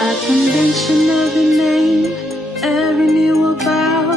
of your name, every knee will bow,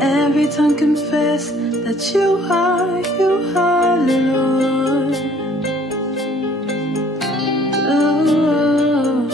every tongue confess that you are, you are Lord. Oh,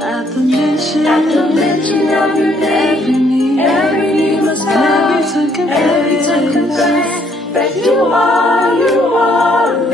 at the mention, At the mention of your every knee, every knee must bow, every tongue every tongue confess that you are, you are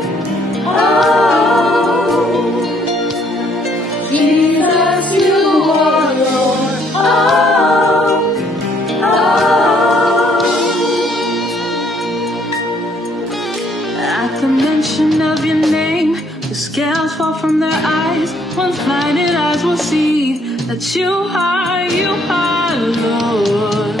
scales fall from their eyes. Once blinded eyes will see that you are, you are Lord.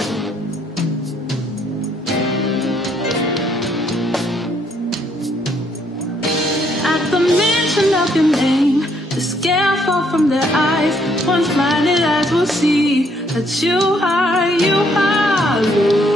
At the mention of your name, the scales fall from their eyes. Once blinded eyes will see that you are, you are Lord.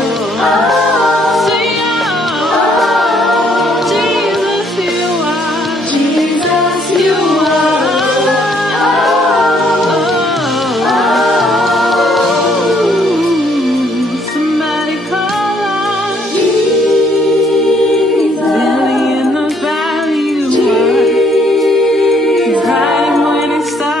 Bright and morning star,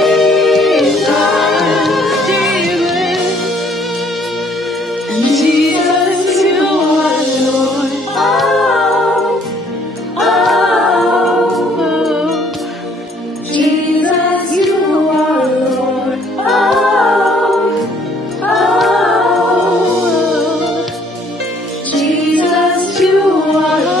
you are.